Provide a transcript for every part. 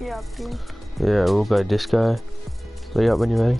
Yeah, up here. Yeah, we'll go this guy. Ready up when you're ready.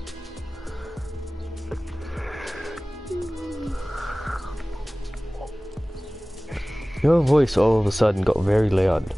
Your voice all of a sudden got very loud.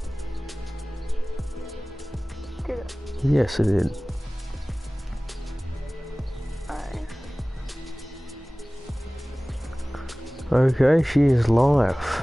Did it? Yes, it did. Okay, she is live.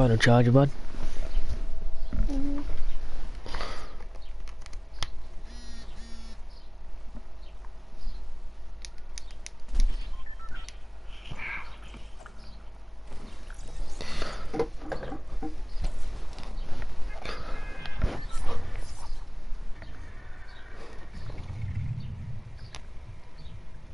Phone on charger, bud. Mhm.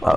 Uh,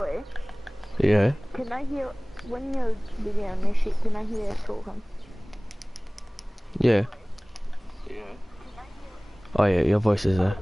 Oi, yeah. can I hear, when you're beginning this shit, can I hear us talking? Yeah. Oh yeah, your voice is there.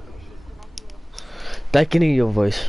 They can hear your voice,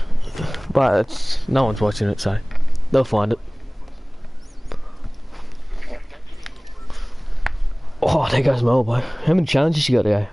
but it's no one's watching it, so they'll find it. Oh, there goes my elbow. How many challenges you got to go?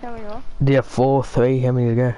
Tell me what? Do you have four, three? How many to go?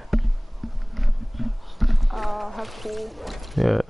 Uh, have four. Yeah.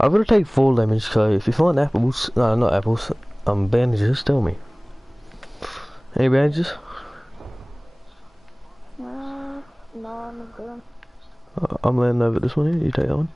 Got to take full damage, so if you find apples, no, not apples, um, bandages, tell me. Any bandages? Uh, no, I'm good. Uh, I'm landing over this one here, you take that one.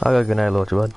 I got a grenade launcher, bud.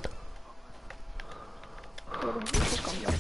What is this fucking gun?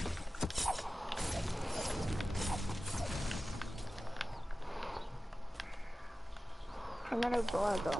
I'm gonna buy a gun.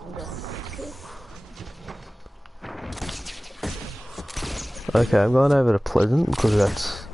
Okay, I'm going over to Pleasant because that's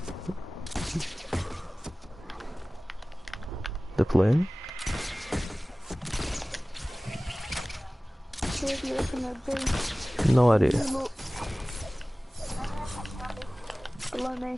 the plan. No idea. Below me.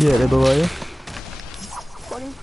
Yeah, they're below you. Got him.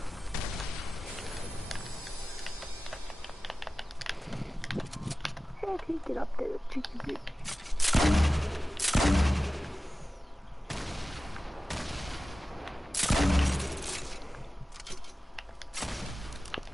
How can you get up there, chicken bit?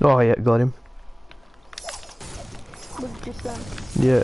Oh yeah, got him. Yeah,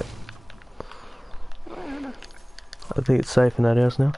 I think it's safe in that house now.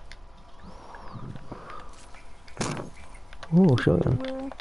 Oh, shotgun.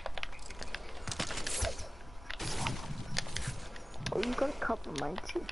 Oh, you got a couple here.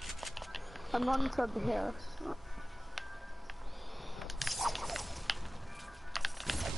I'm not inside the house.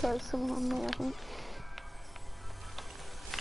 There's someone on there, I think.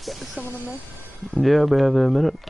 Yeah, there's someone on there. Yeah, we have a minute.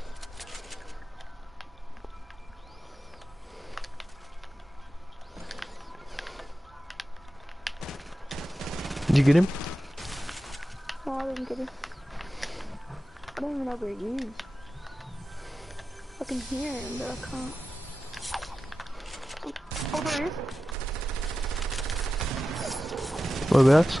Whereabouts?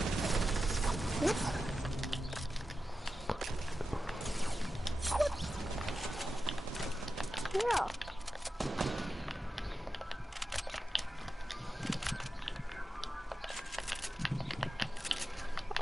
Yep. Yeah.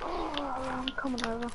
Oh, I'm coming over.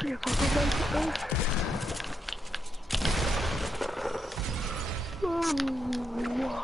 See if I can make it there. Oh,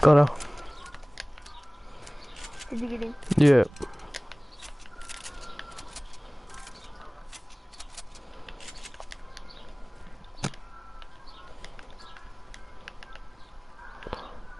Got her. Did you get in? Yeah.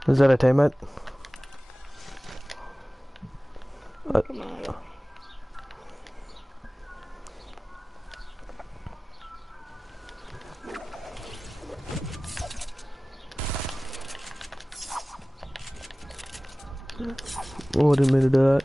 Is teammate? Uh, Come on. Oh, I didn't mean to do that.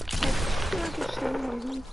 I feel like it's staying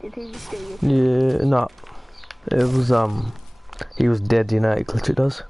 Did he just stay with you? Yeah, no. It was, um, he was dead, you glitch it does.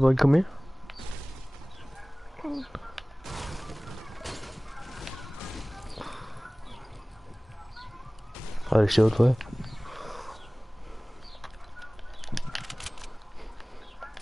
Boy, come here. Come. Had a shield you.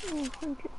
Oh, thank you.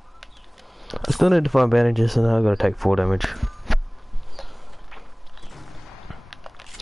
I still need to find bandages and now I gotta take 4 damage.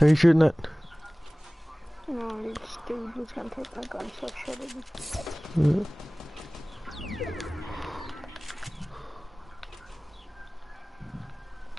Are you shooting it? No, this dude was gonna take my gun, so I shot him. Yeah.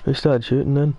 Who started shooting then?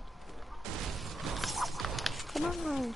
I don't know.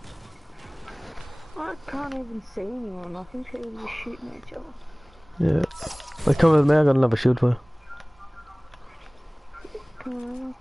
I can't even see anyone. I think they were just shooting at each other. Yeah. Well, come with me, I got another shield for you. Come on.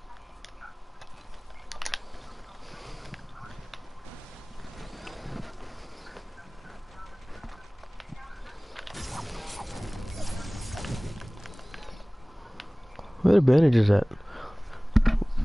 Where the bandages at?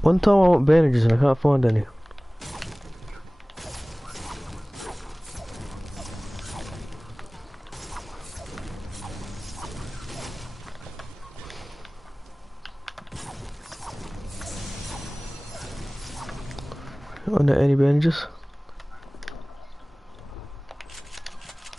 One time I want bandages and I can't find any. Are there any bandages?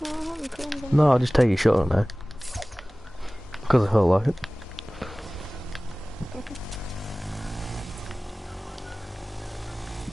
No, I haven't found them. No, I'll just take a shot on that. Because I felt like it.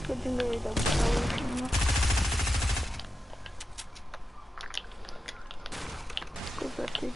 Legendary double barrel. Good that dude.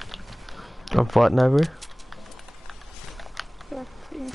Yeah, see.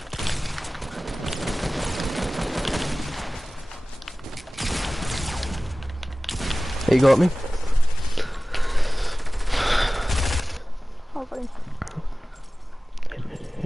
He got me.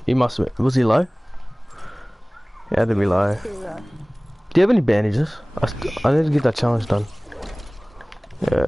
He must have Was he low? Yeah, to be low. Do you have any bandages? I, I need to get that challenge done. Yeah.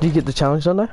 Do you get the challenge done though?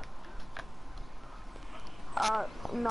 Uh, no,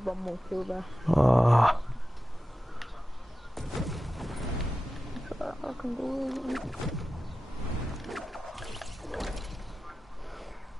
I one more kill there. Ah, Uh, I can do it.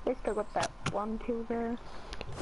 At least I got that one kill there.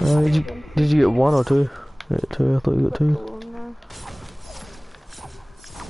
uh, did you did you get one or two? Yeah, two. I thought you got two. Got two on there.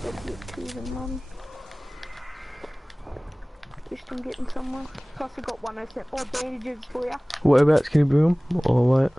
Let's get two then one. At least I'm getting somewhere. Plus I got one I sent more bandages for ya. Whereabouts can you bring them? Or wait?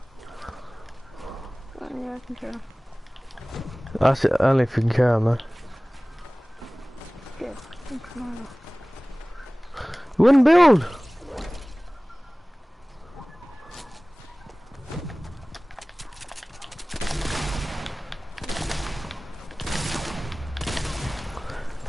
Oh yeah, I can try. That's it. Only if you can though. Yeah. Wouldn't build.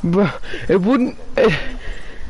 Bro, it wouldn't. It,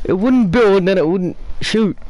it wouldn't build, and then it wouldn't shoot.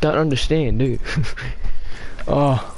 Don't understand, dude. oh.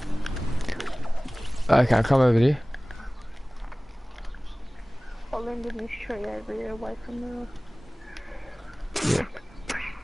Okay, I'll come over here. I'll land in this tree over here away from the...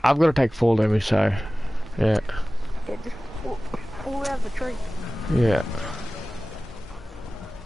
I've got to take full damage, so yeah, Yeah, just all, all around the tree. yeah.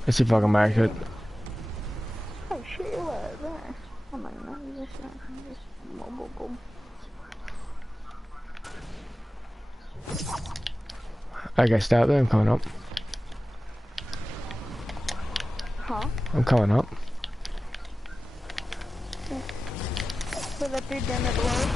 Let's see if I can make it. Oh shit, you're right there. I might not use this now. Just mobile boom. Okay, start there. I'm coming up. Huh? I'm coming up. Where that dude down below?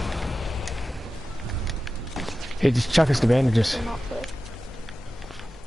Here, just chuck us the bandages. They're not there.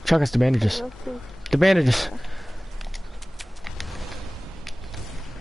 Chuck us the bandages. The bandages.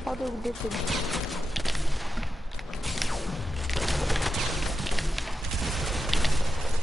How do we get it?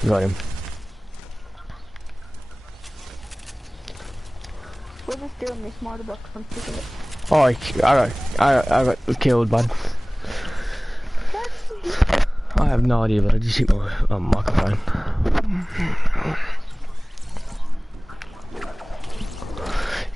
Got him. We're just this smarter box. I'm it. Oh, I, I got, I I got killed, bud. I have no idea, but I just hit my um, microphone.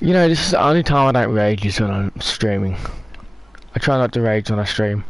You know, this is the only time I don't rage is when I'm streaming. I try not to rage when I stream.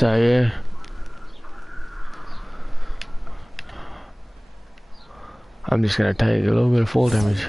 So yeah. I'm just gonna take a little bit of fall damage.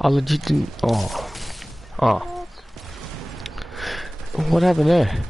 I legit didn't. Oh. Oh. What happened there?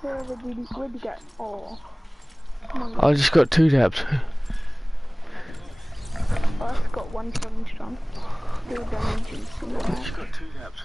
Wherever did you, where'd you go? Come on, I just got two taps. I've got one seven strong. Do damage and single round. got two taps.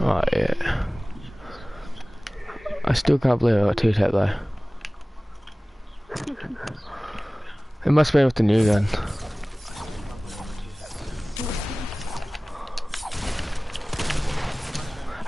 Oh yeah. I still can't believe I got two tap though. It must be with the new gun.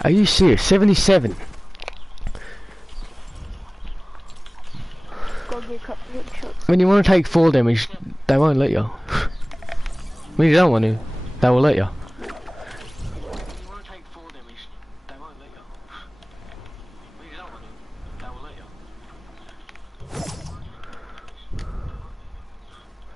Are you serious? 77? Go get a couple of shots. When you want to take fall damage, they won't let you. when you don't want to, they will let you.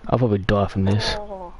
I'll probably die from this. Oh.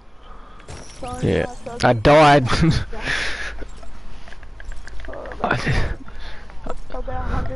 Yeah. I died. I- I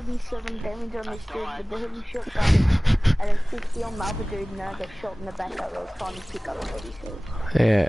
got 107 damage on this dude with the heavy shotgun, and then 50 on the other dude, and I got shot in the back I was trying to pick up what he said. yeah.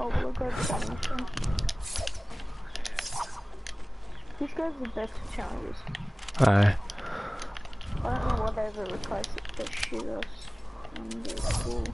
Oh, look at the damage. This guy's the best for challenges. Aye. I don't know what they ever replaced it, but shoot us. And it's cool.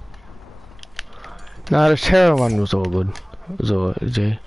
No, the Terror one was all good. It was all G.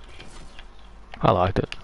I liked it.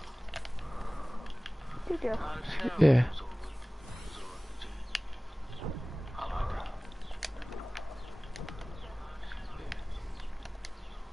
Ya? Yeah.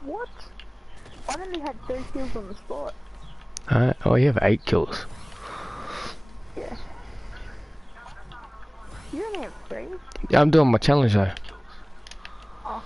What? I only had three kills on the spot. Alright. Oh, you have eight kills. Yeah. You only have three? Yeah, I'm doing my challenge though. Oh.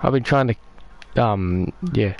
I've been trying to, um, yeah.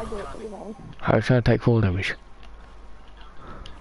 I do it man. I was trying to take full damage.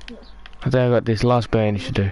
I think I got this last bandage to do.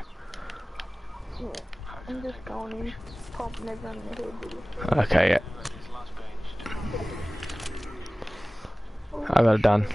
I'm just going in, pumping everyone in. Okay, yeah. I got it done.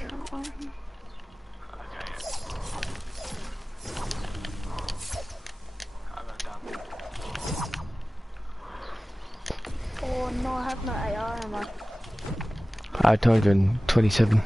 Oh no, I have no AR ammo. I had 227.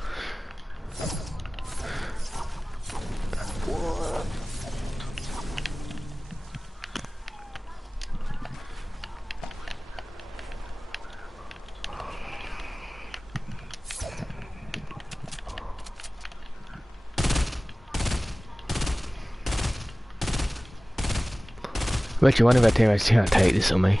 I bet you one of our teammates can't take this on me.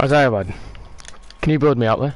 Isaiah, bud. Can you build me up there?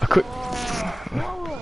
I could. Lord.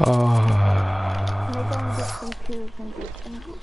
Oh. Maybe I can get some kills and get some.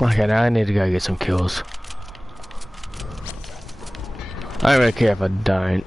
Okay, now I need to go get some kills. I don't really care if I don't.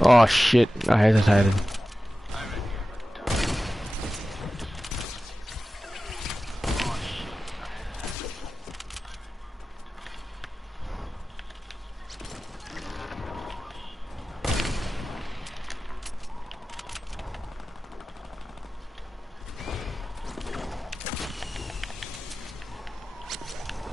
Oh shit, I hesitated.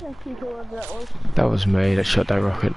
Thank you, whoever that was. Me that shot that rocket.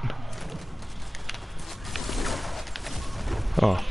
Oh.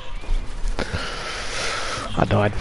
I died.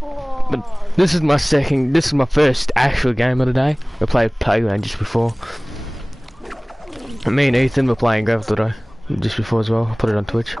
But This is my second, this is my first actual game of the day. We played Playground just before. Me and Ethan were playing Grave today, just before as well. I put it on Twitch.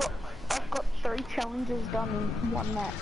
I've got three challenges done in one match.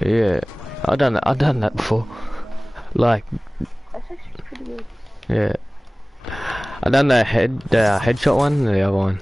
Yeah, I done that. I done that before. Like, That's actually pretty good. yeah, I done the head, the headshot one, and the other one,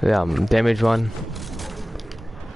the um damage one,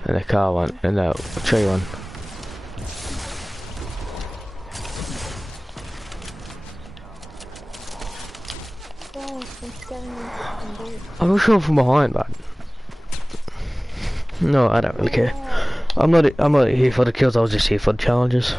and the car one, and the tree one. I'm not sure from behind, but no, I don't really care. I'm not. I'm not here for the kills. I was just here for the challenges.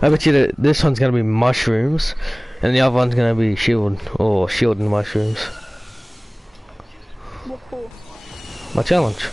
I bet you that this one's gonna be mushrooms, and the other one's gonna be shield or shield and mushrooms. What for? My challenge.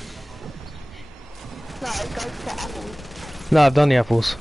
No, to apples. No, I've done the apples.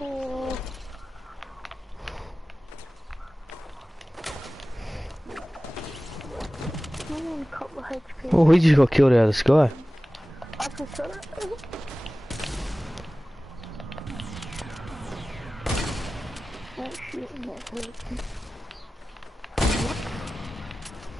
Oh. HP. Oh, we just got killed out of the sky.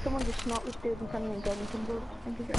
Someone just knocked this dude in front of me and gave me some bullets.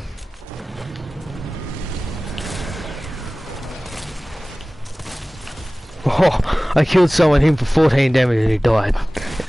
I killed someone him for 14 damage and he died.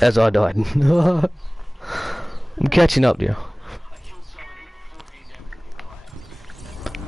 As I died. I'm catching up to you.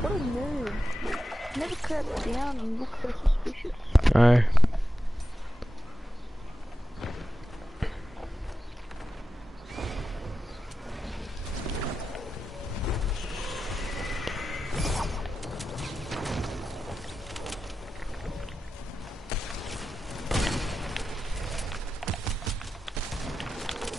What a noob. Never crouch down and look so suspicious. Alright.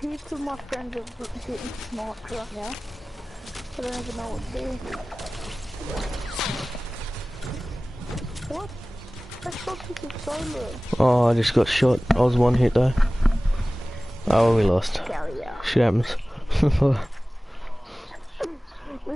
Heaps of my friends are getting smart right now. I don't even know what to do. What? That focus is solo. Oh, I just got shot. I was one hit though. Oh, we lost. Out. Shit happens. We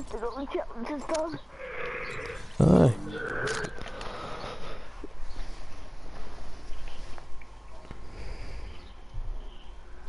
still got the challenges done. Aye.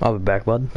I'll be back, bud.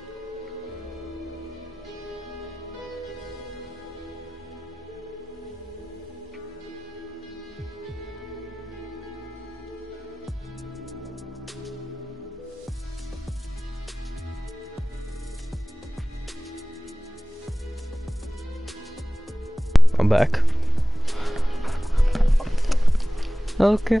Okay.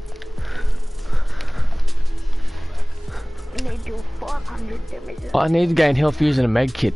They do 400 damage. I need to gain health using a med kit.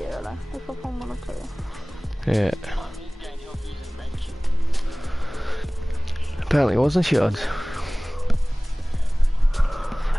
Yeah, like, that's what I'm gonna play. Yeah. Apparently it wasn't shields.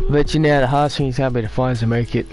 But you know the hardest thing is be to find to make it.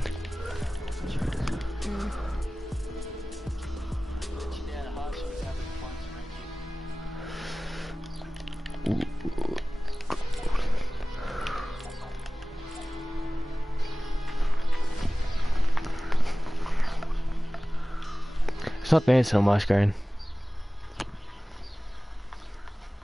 It's not dancing on my screen.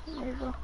Never.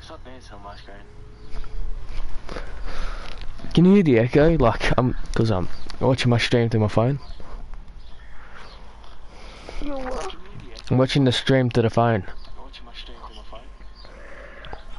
It's not dancing on my screen. Can you hear the echo? Like, I'm, cause I'm watching my stream through my phone. I'm watching the stream through the phone.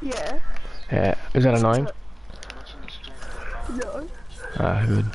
Yeah. Yeah, is that annoying? No. Ah, good.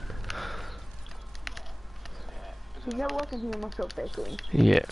What I can hear myself echoing? Yeah.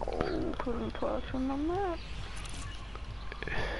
Oh, putting torch on the map.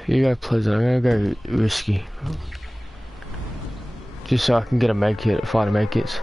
You go pleasant, I'm gonna go risky. Just so I can get a med kit, find a med kits.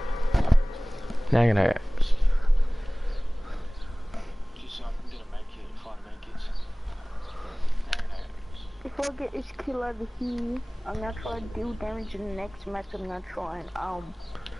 Now I'm gonna If I over here, I'm gonna try to deal damage in the next match. I'm gonna try and um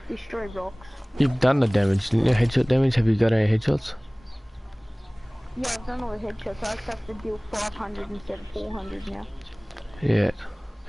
destroy rocks. You've done the damage, didn't you? Headshot damage? Have you got any headshots? Yeah, I've done all the headshots. I just have to deal 500 instead of 400 now. Yeah.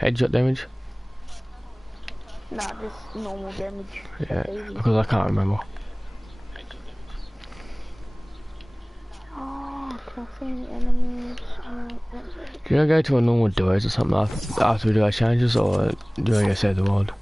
Headshot damage? Nah, just normal damage. Yeah. Because I can't remember. Oh, I enemies? Uh, Do you wanna go to a normal duos or something after, after we do our challenges, or do you wanna go save the world?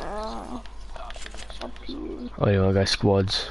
uh, to you. You wanna go squads?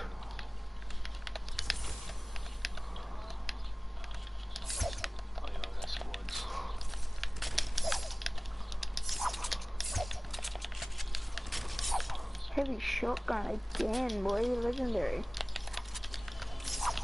Heavy shotgun again, boy. Legendary.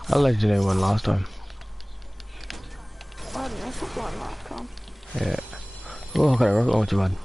I legendary one last time. I didn't one last time. Yeah. Oh, I got a rocket launcher one.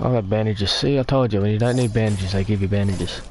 I got bandages. See, I told you, when you don't need bandages, they give you bandages.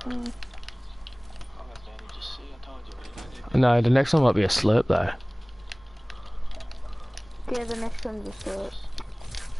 Mm. No, the next one might be a slurp though. Yeah, the next one's a short.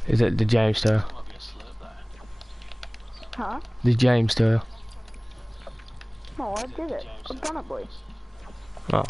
Is it the James Tower? Huh? The James Tower. No, I did it. I've done it, boy. Oh.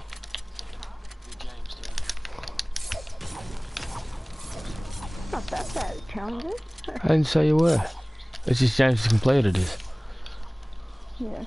Not that bad a challenge. I didn't say you were. It's just James has completed this. Yeah.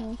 Mm.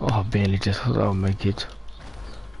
Oh, bandages. Oh, my kids.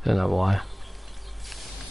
I don't know why.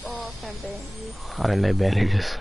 Oh, I can't you. I don't need bandages.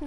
do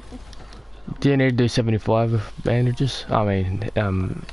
you need to do 75 bandages? I mean, um,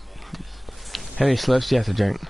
how many slurps do you have to drink?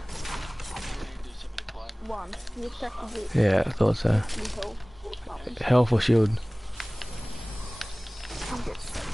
One. You just have to do Yeah, I thought so. health or something. Health or shield?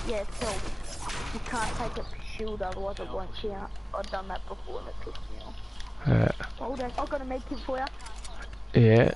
Yeah, it's health. You can't take to shield, otherwise it won't count. I've done that before and it pissed me off. Uh, Hold on, I've got to make it for you. yeah.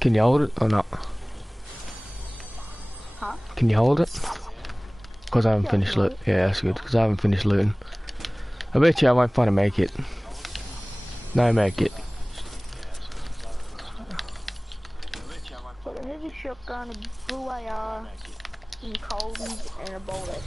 Can you hold it or not? Huh? Can you hold it? Because I haven't Yeah, finished loot. Yeah, that's good. Because I haven't finished looting. I bet you I won't find a make it. No make it. Heavy shotgun, a blue AR, some and a bullet.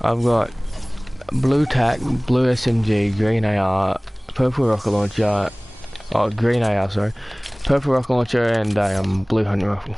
I've got blue tac, blue SMG, green AR, purple rocket launcher, oh green AR sorry, purple rocket launcher and um, blue hunting rifle.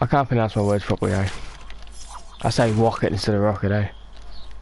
I can't pronounce my words properly, eh? I say rocket instead of rocket, eh?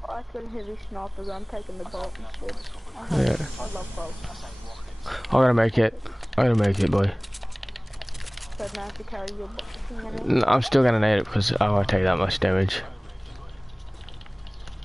I a heavy sniper gun, taking the bolt instead. I, Yeah. I love bolts. I gotta make it. I'm gonna make it, boy. so now to carry your boxing in it. N- I'm still gonna need it because I won't take that much damage.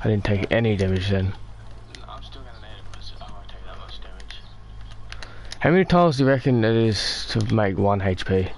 I didn't take any damage then. I'm still gonna need it because I won't take that much damage. How many tiles do you reckon it is to make one HP?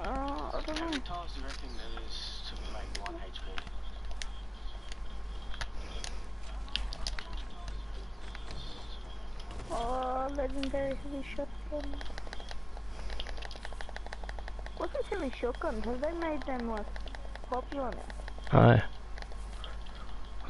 Uh, I don't know. tiles do you reckon it is to make one HP? Oh, legendary heavy shotgun. This shotgun? Have they made them like popular now? Aye.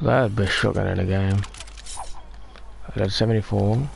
That the best shotgun in the game. I got 74.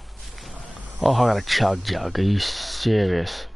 Oh, I got a chug jug. Are you serious?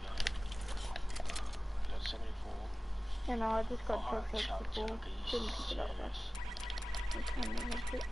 You know, I just got chug jug before. Didn't pick it up though. I can't remember it.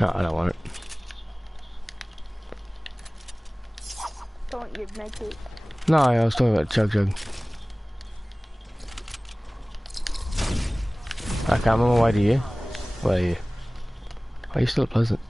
No, I don't want it. Don't you make it? No, I was talking about chug jug. Okay, I'm on my way to you. Where are you? Are you still at Pleasant?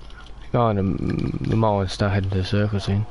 Going to the mall and start heading to the circle soon.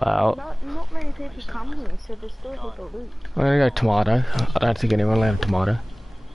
Well, Not, not many people come here, so there's still people loot. I'm gonna go tomato. I don't think anyone will have tomato.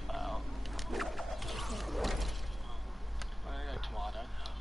I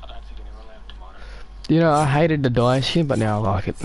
don't think anyone likes tomato. You know, I hated the Dire skin, but now I like it.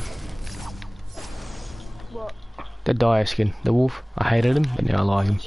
What? The Dire skin, the wolf. I hated him, but now I like him.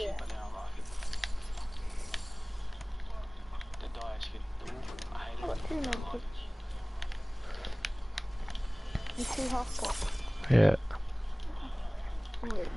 I got two medkits. And two half pots. Yeah. I'm getting there.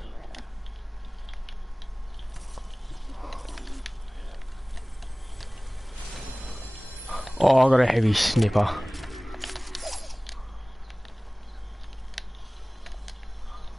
Oh, I got a heavy snipper.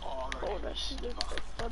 Oh, that's good. That's good.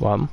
One.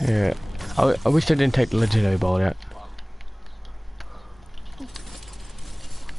Yeah. I, I wish I didn't take the legendary ball out.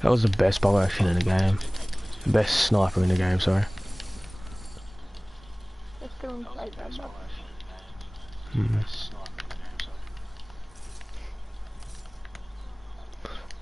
That was the best bolt action in the game. The best sniper in the game, sorry. One.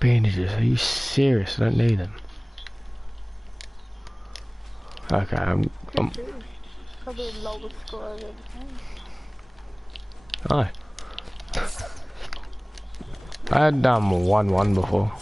Bandages, are you serious? I don't need them. Okay, I'm, I'm, the lowest score seen. Hi. I had done 1-1 before.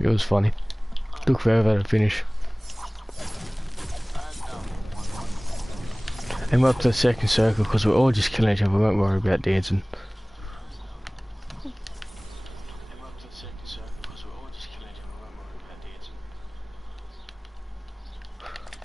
it was funny. Took forever to finish. And we're up to the second circle because we're all just killing each other. We won't worry about dancing.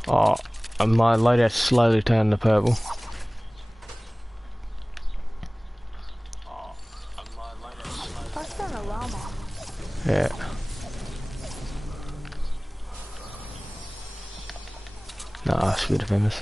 Oh, and my loadout slowly turned to purple. Yeah. Nah, spirit of famous.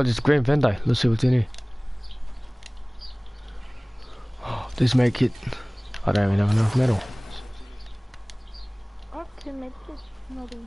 Oh, there's green Vendai. Let's see what's in here. This make it. I don't even have enough metal. I have two medkits. Nothing.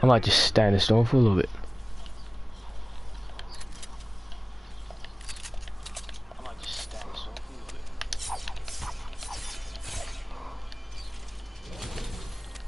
I might just stay in the storm for a little bit.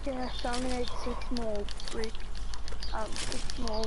Yeah, so I'm gonna need six more brick. Um, six more.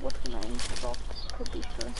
What's the name? Box could be true.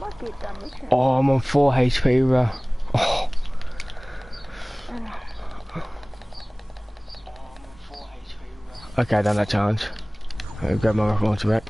Might be a done mission. Oh, I'm on 4 HP, bro. Oh, okay, done that challenge. Grab my launcher back.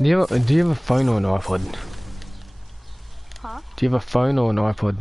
Do you, have do you have a phone or an iPod? Do you have a phone or an iPod?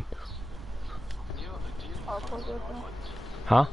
Huh?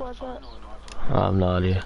I have no idea.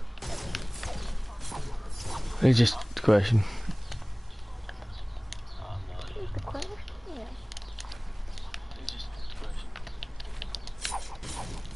It's just a question. The question? Yeah.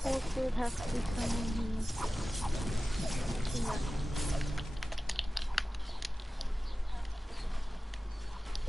Also, it has to be someone who... Yeah.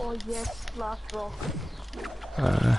Oh yes, last rock. Uh,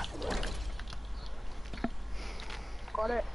Got it.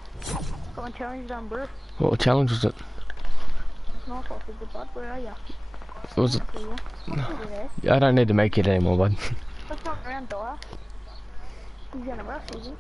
Go on, challenge down, bro. what challenge was it? Knock off is the bud. Where are ya? It? See ya. Over. I don't need to make it anymore, bud. Let's not around Dora. He's gonna rush, is he?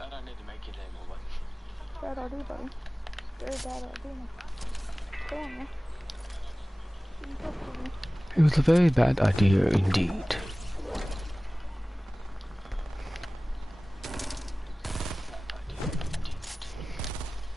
I don't need to make it anymore, bud. Bad idea, buddy. Very bad idea. man. Go on, man. You talk to me. It was a very bad idea indeed.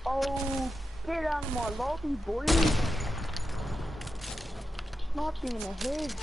Oh, get out of my lobby, boy. Not being ahead.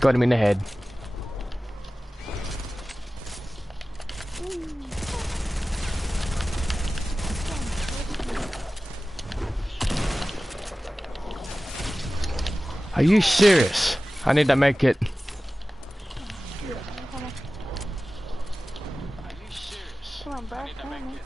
Got him in the head. Are you serious? I need to make it. Yeah, come on. Come on, bro. Come on, man.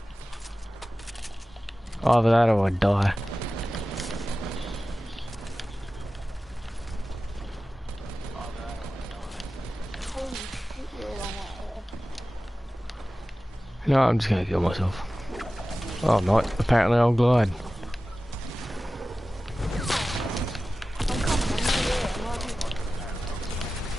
Oh, that or I die. Shit, you're on. No, I'm just gonna kill myself. Oh, not. Apparently I'll glide.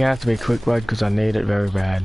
Gonna have to be quick, bud, because I need it very bad.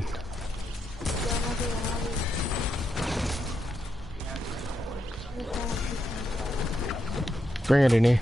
Bring it in here.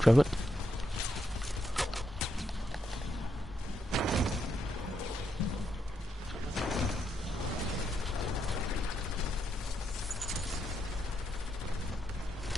Drop it.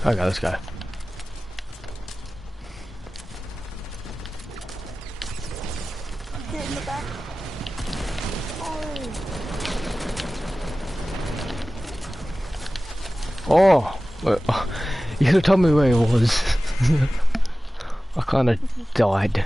Okay, let's go. Get in the back. Oh, Oh, well, you could have told me where he was. I kind of died.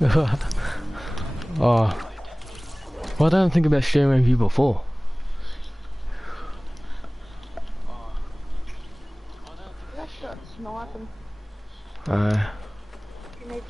oh, well, I don't think about streaming you before. Uh, need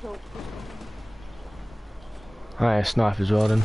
to snipe as well then.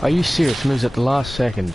Are you serious? Moves at the last second.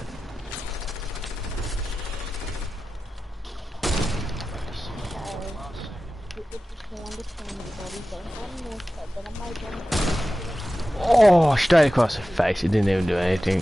Oh, straight across the face. It didn't even do anything.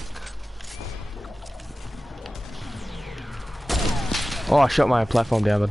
Oh, I shot my platform down, but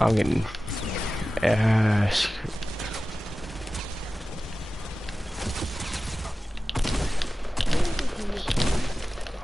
I'm getting. Uh,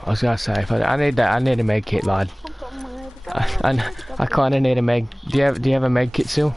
I was gonna say, I need that, I need a med kit, lad. I, I, I kind of need a med. Do you have, do you have a med kit still?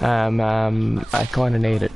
Um, um, I kind of need it.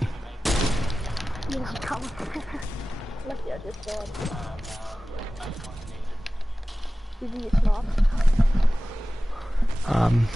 Um.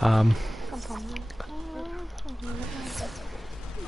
Um.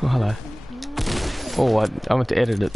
Oh, hello. Oh, I, I want to edit it.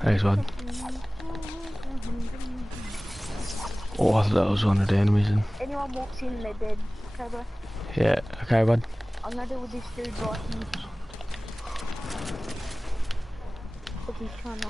Thanks, bud. Oh, I thought that was one of the enemies. In. Anyone walks in, they're dead. Okay, bro. Yeah, okay, bud. I'm gonna do with this dude right here. But he's trying to.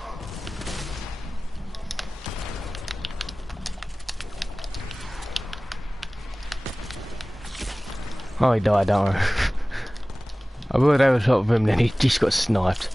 Oh, he died, don't worry. I would have shot of him, then he just got sniped.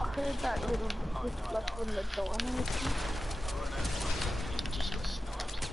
I heard that little from the door and everything.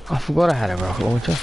I forgot I had a rocket launcher.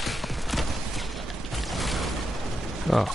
Oh.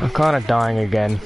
I'm kind of dying again.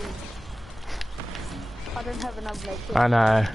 I don't have enough medkits. I know.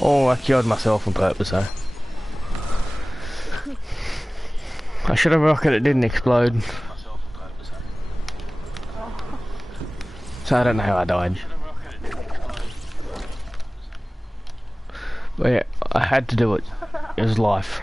Oh, I killed myself on purpose though. I should have rocket it didn't explode. So I don't know how I died. But yeah, I had to do it. It was life.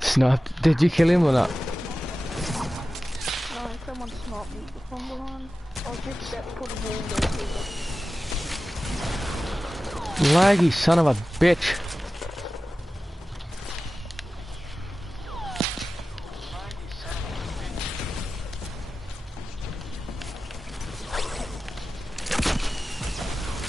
Sniped. Did you kill him or not? No, someone sniped me from behind. I just put a wall there. Laggy son of a bitch.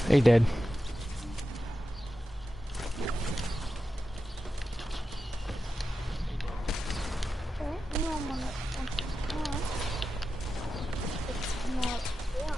He dead. Okay, no, I'm on it. Alright. It's not, yeah.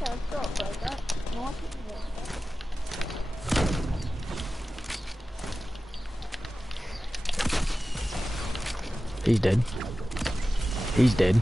Yeah, it's not like that. No, I didn't want that. He's dead. He's dead.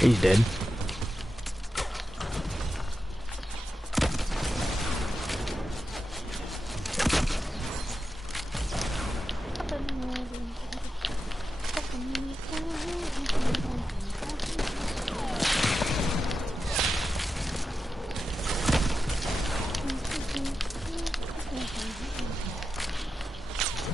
He's dead.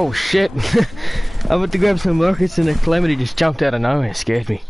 Oh shit! I went to grab some rockets and the calamity just jumped out of nowhere. It scared me.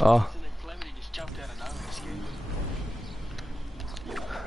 Oh.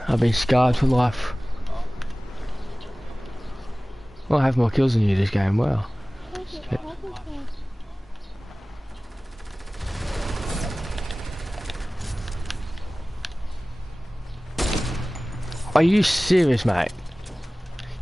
I've been scarred for life. Well, I have more kills than you this game. Wow. Are you serious, mate?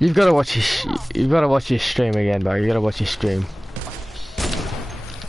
You've got to watch this. You've got to watch this stream again, bro. You got to watch this stream.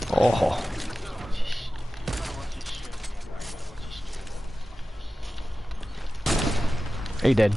Oh. He dead.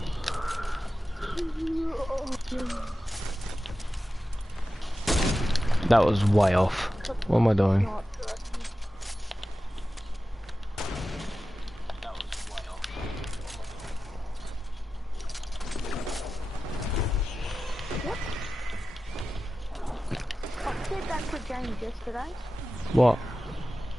That was way off. What am I doing?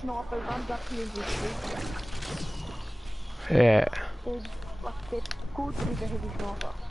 Sniper, runs up here. Yeah. There's, like, there's good with a heavy sniper.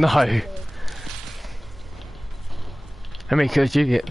No. How many kills did you get?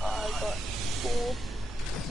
I got four.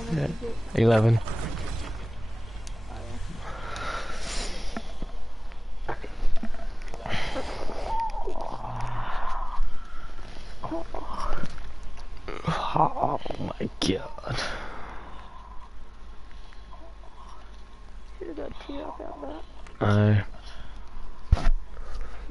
And then you get- Eleven.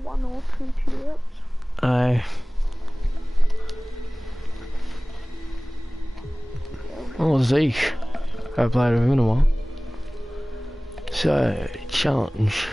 one or two tips. Aye. Oh, Zeke. Played in a while. So, challenge.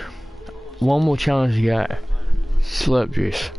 One more challenge to go. Slurp juice.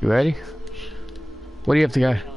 You ready? Where do you have to go?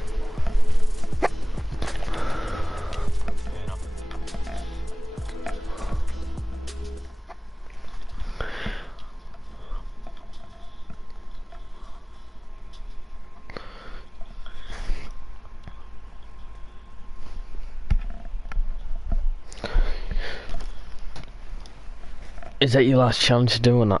Is that your last challenge to do or not?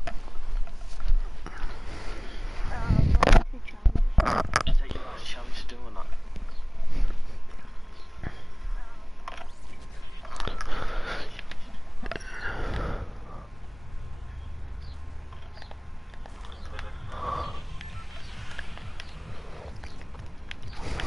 I've got two challenges. Is that?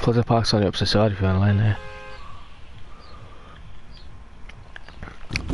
Put the parks on the opposite side if you want to land there.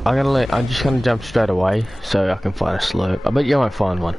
I'm gonna let, I'm just gonna jump straight away so I can find a slurp. I bet you won't find one.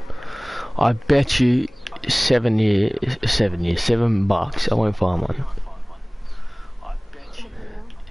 I bet you seven years, seven years, seven bucks. I won't find one. I bet you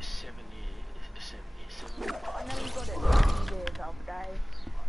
seven years, seven years, seven I know you got it wrong there the other day.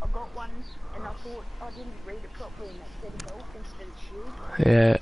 I got one and I thought I didn't read it properly and it said health instead of shield. Yeah.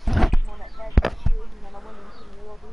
One that had the shield and then I went into the lobby,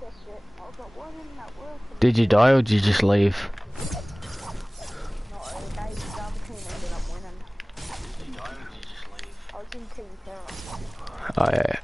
checked it. I was like, why didn't that work? And Did you die or did you just leave? no, they, the other team ended up winning. I was in Team Terror. Oh yeah.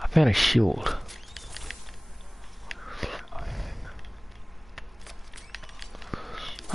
I found a shield.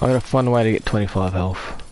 I gotta find a way to get 25 health.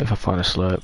If I find a slurp.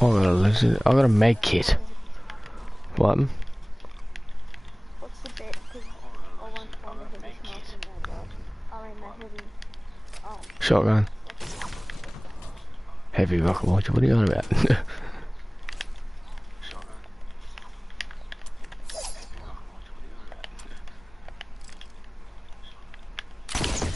Oh, I gotta listen. I gotta make kit. What? What's the bet? Because I want to find the heavy sniper in there, but I mean the heavy. Oh, Shotgun. Heavy rocket launcher. What are you on about?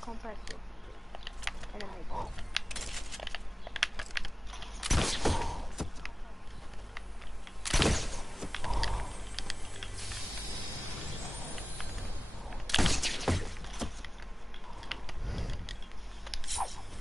compressor. Enemy.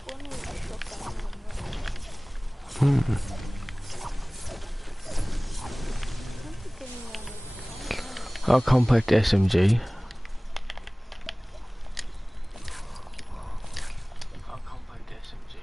One with a shotgun and one with- hmm. A compact SMG. Our compact SMG.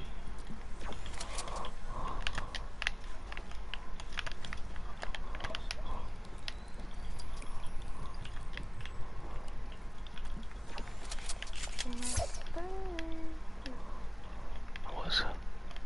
What's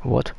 what?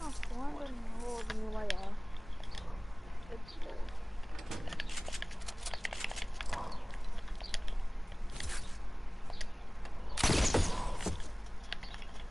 Oh, why didn't I roll the new layer? It's uh,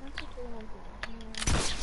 That's what they want to do.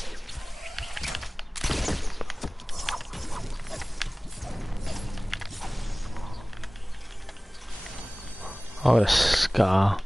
Oh, a scar.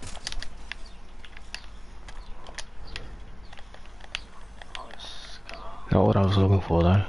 Not what I was looking for though.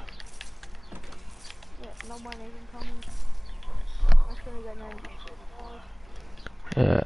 Yeah,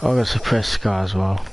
one. I got suppressed scar as well.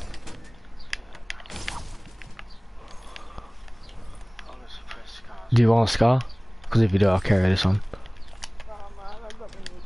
Do you want a scar? Because if you do, I'll carry this on. Um, uh, I got the new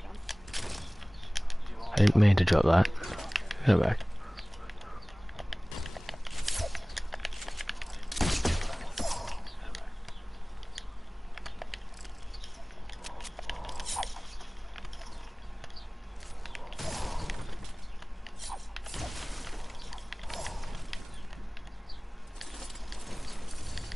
gun. I to drop that. Go back.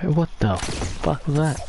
Hey, what the fuck was that?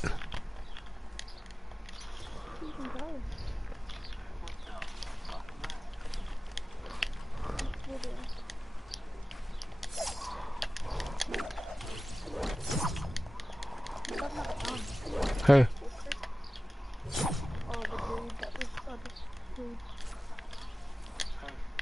Hey,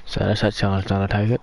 so that's that challenge it.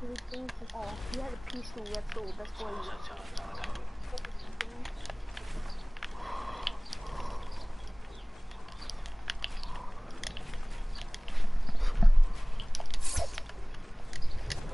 He was doing some, oh, he had a pistol, that's all, that's why he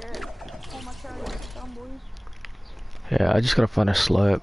Yeah, oh my god, it's done, boys. Yeah, I just gotta find a slurp.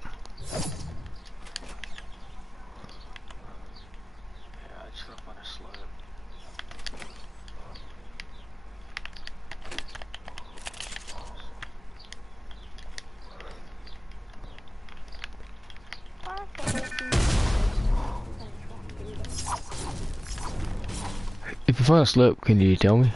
If you find a slurp, can you tell me?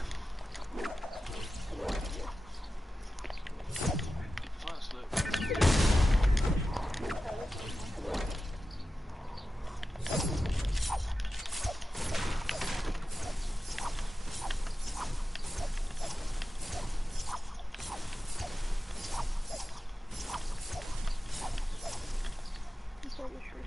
He said it's true.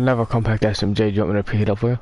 Never compact SMG. Do you want me to pick it up for you?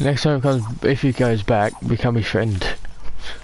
Next time he comes, if he goes back, become his friend.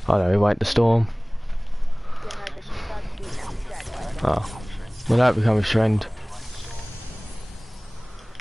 I know, he wait the storm. Yeah, no, this is started being abstract. Oh. Well, that become his friend.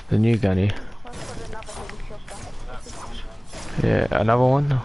The new gunny. I've got another heavy shotgun. Yeah, another one?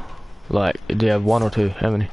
Like, do you have one or two? How many?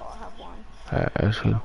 Oh, I have one. Uh, that's good. Uh,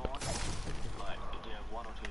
what other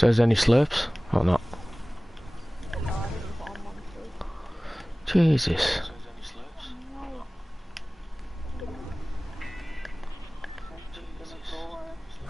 So is there any slurps? Or not? Jesus.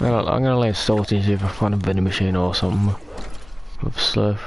Well, I'm gonna lay salty and see if I find a vending machine or something with slurp.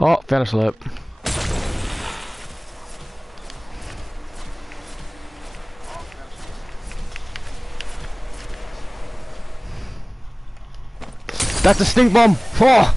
Oh, found a slurp. That's a stink bomb! Oh!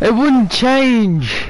It wouldn't change!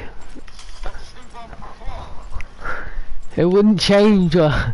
It wouldn't change! uh.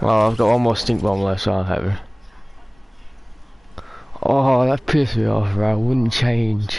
Well, I've got one more stink bomb left, so I'll have it. Oh, that pissed me off, bro. Wouldn't change.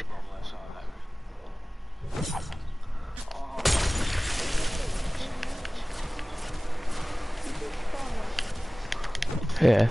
here.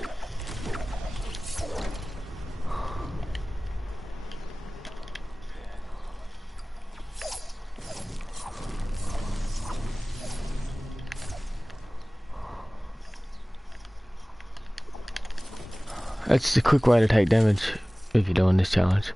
That's the quick way to take damage if you're doing this challenge.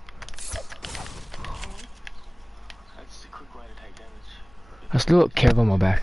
I still got Kev on my back.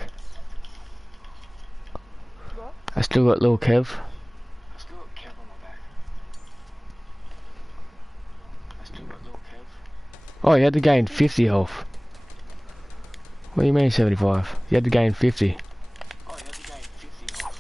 What? I still got little Kev. Oh, you had to gain 50 health. What do you mean 75? You had to gain 50. Oh, you had to gain 50 health.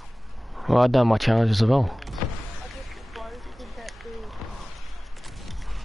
Well, I've done my challenges as well.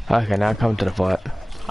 Okay, now come to the fight.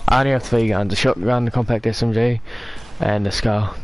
I only have three guns, the shotgun, the compact SMG, and the SCAR. Okay,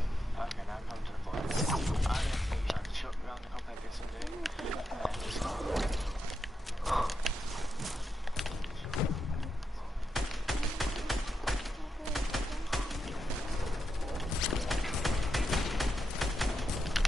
now come to the fight. I only have three guns, the shotgun, the compact SMG, and the SCAR.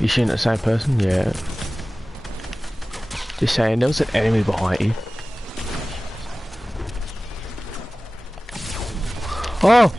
You shooting at the same person? Yeah. Just saying, there was an enemy behind you. Oh!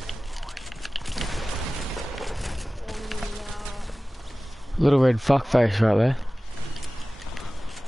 Little red fuckface right there.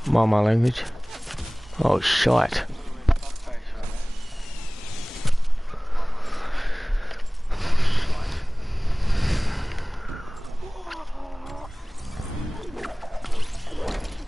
Mind my language. Oh, shite.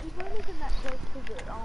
People live in that place because it, um,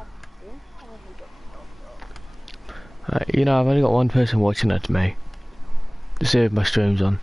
yeah, I don't know what- Uh, you know, I've only got one person watching it, me. To see if my stream's on.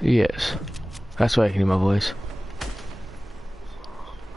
Yes. That's why you can hear my voice.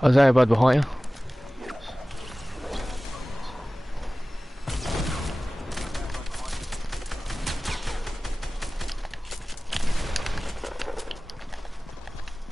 Is that bud behind you?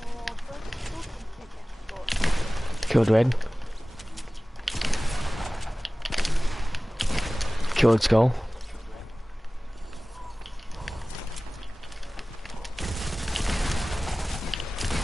Oh, first, still some chicken. Killed red. Killed skull.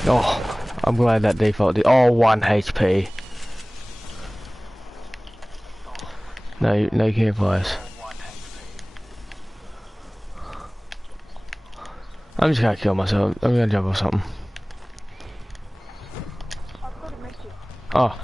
Oh, I'm glad that default did. Oh, one HP. No, no campfires. I'm just gonna kill myself. I'm gonna jump off something. I've got a message. Oh. I'm going here. Come on, two guys, two seconds. Are you Oh.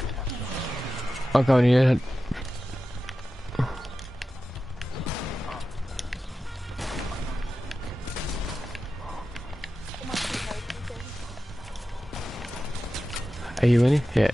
ready? Yeah.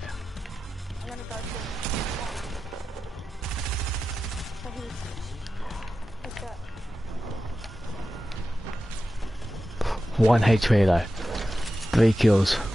I'm gonna go to So he's... What's that? One HP though. Three kills.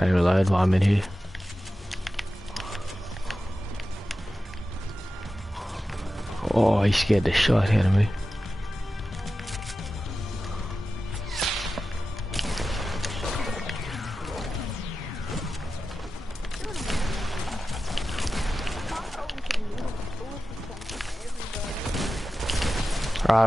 I reload while I'm in here. Oh, he scared the shit out of me.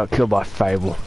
Got killed by Fable.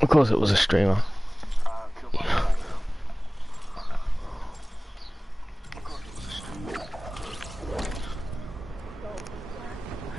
Of course it was a streamer.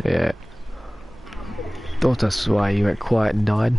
Yeah. Thought that's why you went quiet and died.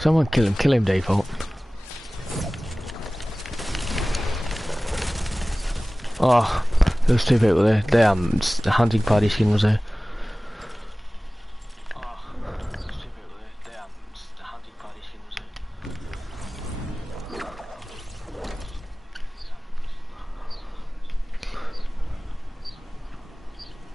Someone kill him, kill him default. Oh, there's two people there. They um, hunting party skin was there.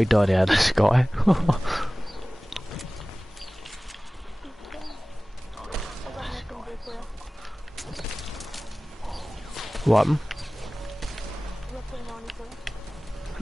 Oh, he died out of the sky. what?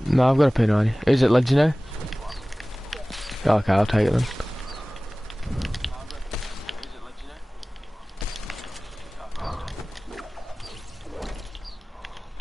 No, I've got a P90. Is it legendary? Oh, okay, I'll take it then.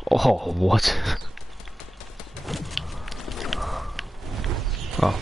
Oh, what? oh.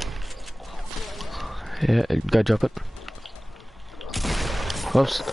Yeah, go drop it. Whoops.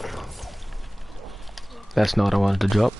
That's not what I wanted to drop.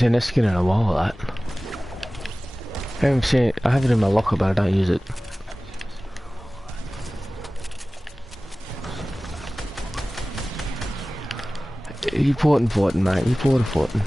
Seen this skin in a while, that. I haven't seen it, I have it in my locker, but I don't use it. You porting forting, mate, you porting forting.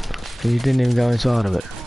You didn't even go inside of it.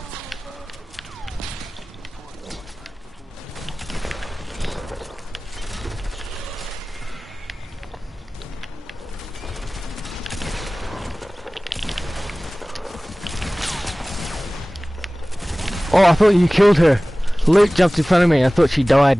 Oh, I thought you killed her. Luke jumped in front of me. I thought she died.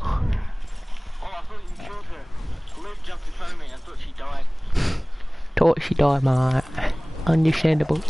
Oh, I thought you killed her. Luke jumped in front of me. I thought she died. Thought she died, mate. Understandable.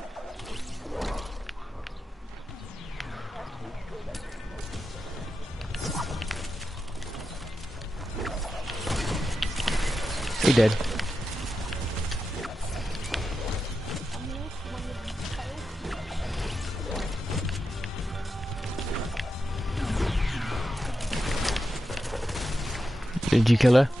Did you kill her?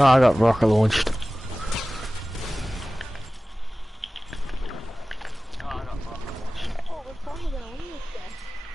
No, I got rocket launched.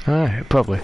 Alright, probably.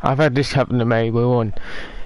I've had this happen to me. We were on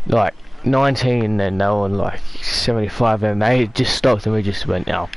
like 19 and then they were on like 75 and they just stopped and we just went up.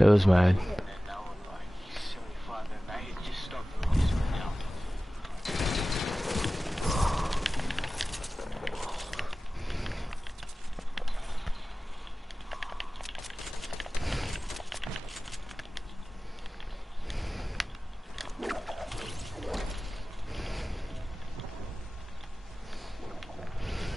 It was mad. And now I'm like 75 and they just stopped and we just went out.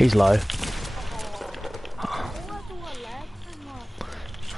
He's low.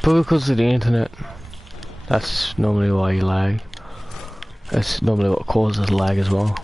Probably because of the internet. That's normally why you lag. That's normally what causes lag as well.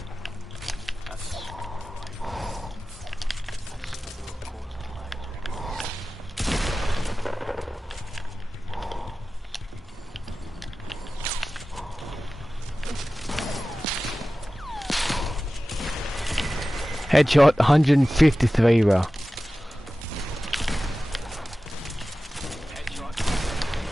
Headshot 153 bro.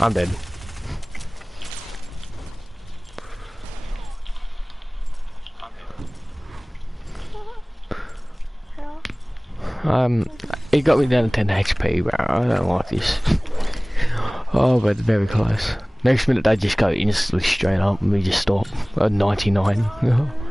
I'm dead. Um, it got me down to 10 HP, bro. I don't like this. oh, but very close. Next minute they just go instantly straight up and we just stop at 99.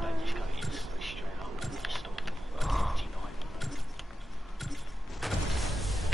They just go instantly straight up and just stop. 99.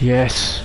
Yes.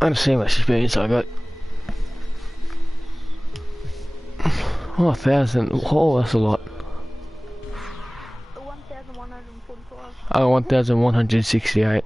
I don't see much experience I got. Oh, a thousand. Oh, that's a lot. 1,145. I got 1,168.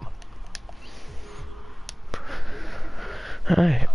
Hey,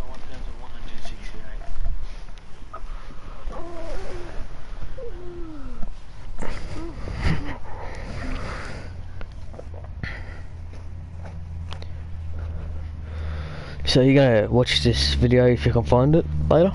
so you're gonna watch this video if you can find it later?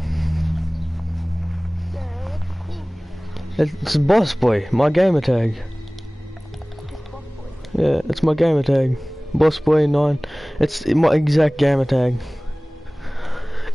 Yeah, what's it called? It's Boss Boy, my gamer tag. Just Boss Boy. Yeah, it's my gamer tag. Boss Boy 9. It's my exact gamer tag.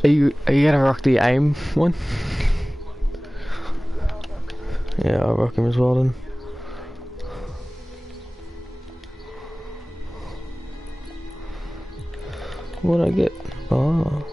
Are you are you gonna rock the aim one? Yeah, I'll rock him as well then. What'd I get? Oh.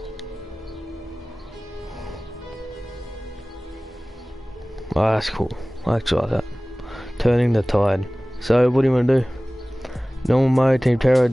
Oh, that's cool. I like that. Turning the tide. So, what do you want to do? Normal mode, Team Terror.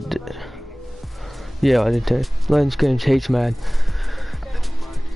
Yeah, I did too. Lone Screams heaps mad.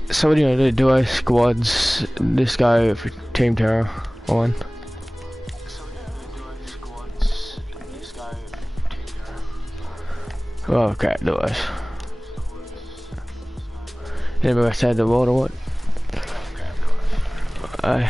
So what do you want to do? Duo squads. Just go for Team Terror on. So do a Anybody say the world or what? Uh,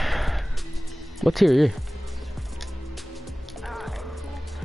what tier are you?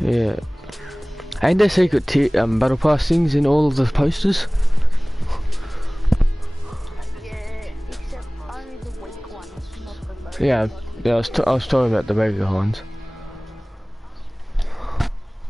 Yeah. Ain't there secret tier, um, battle pass things in all of the posters? Yeah. Yeah, I, was I was talking about the mega ones.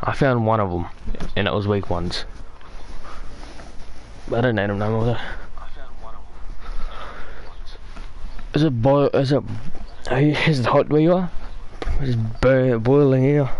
I found one of them, and it was weak ones. But I don't need them no more though. I found one of them. Is it boil? Is it? Is it hot where you are? It's boiling here.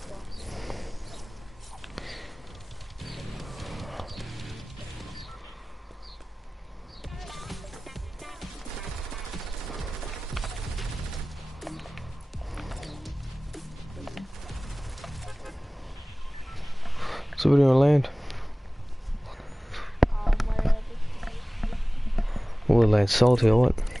Land salty or what?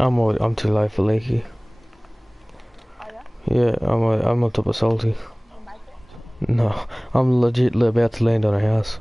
I'm all, I'm too low for leaky. oh yeah? Yeah, I'm uh, I'm on top of salty. You make it? No, I'm legit about to land on a house.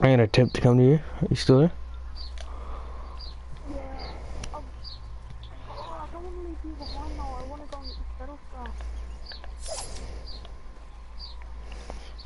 I'm gonna attempt to come to you. Are you still there? Yeah. Um, oh, I don't wanna leave you behind though, I wanna go and get this battle stuff.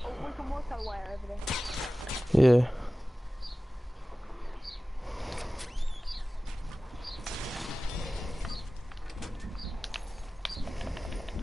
Oh, we can work our way over there. Yeah.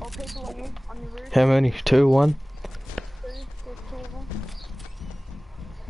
Oh, people on you, on your roof. How many? Two, one? Two, there's two of them.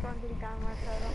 try and get a gun right over.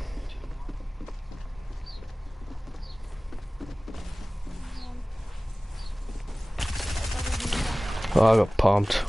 Oh, I got pumped.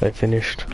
They finished.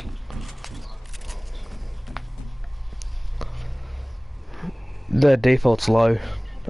The default's low,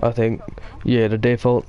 I think. Yeah, the default.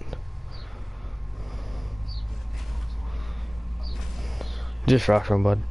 Just rush them, bud.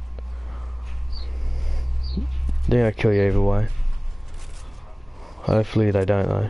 They're gonna kill you either way. Hopefully they don't though.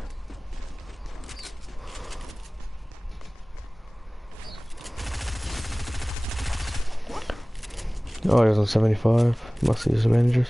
Oh, he was on 75. Must use the managers.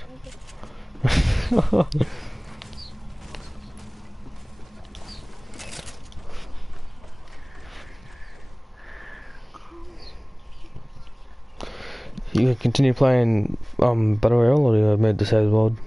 you can continue playing um Battle Royale or you made the save world?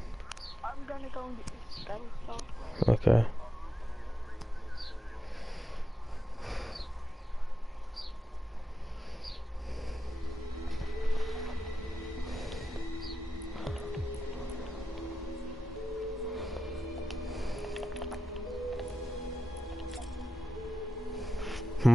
I'm gonna go and get this battle stuff. Okay.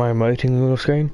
Am I emoting little screen?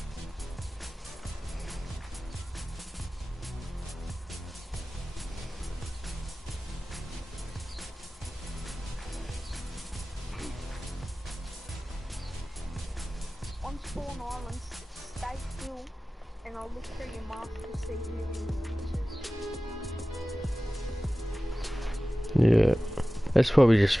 Probably just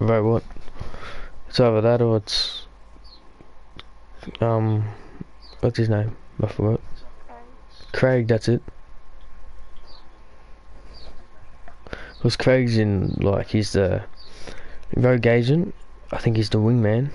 robot. It's either that or it's um what's his name? I forgot. Craig, that's it. Because Craig's in like he's the rogue agent. I think he's the wingman.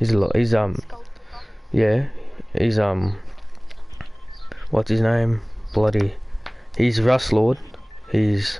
He's a lot he's um yeah. He's um what's his name? Bloody he's Rust Lord. He's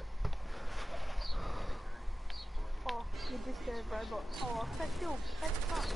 Robot. Oh, still. Stay fast.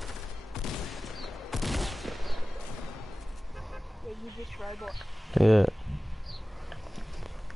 Yeah, just robot. Yeah.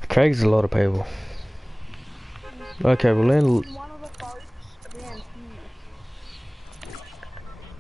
Craig's a lot of people. Okay, well then,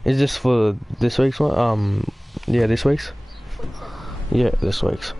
is this for this week's one? Um, yeah, this week's? Yeah, this week's.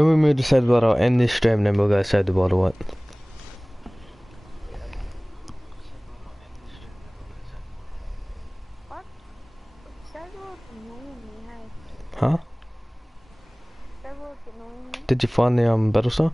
When we move to save the world, I'll end this stream, then we'll go save the world what? Several annoying me, hey. Huh? Several annoying me. Did you find the um battle star?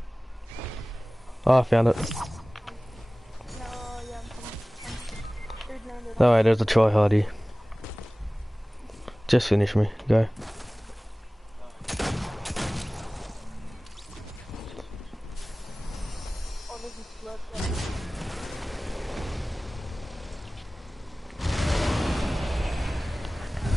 Oh, I found it. No, yeah, I'm coming. Dude landed No way, there's a try hardy. Just finish me. Go.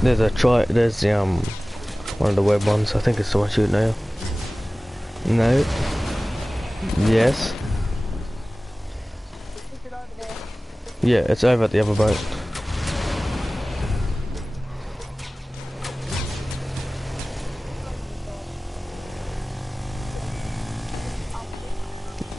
There's a try. There's the um one of the web ones. I think it's the one shooting now. No. Yes. Yeah, it's over at the other boat.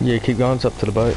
Yeah, keep going. It's up to the boat.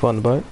Find the boat.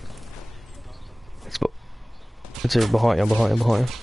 It's over behind you. Behind you. Behind you.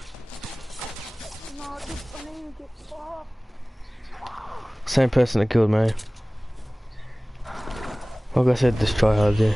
Same person that killed me. Like I said, just try hard, yeah.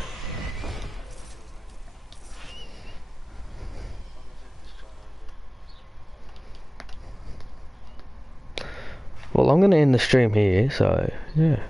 Well, I'm gonna end the stream here, so, yeah.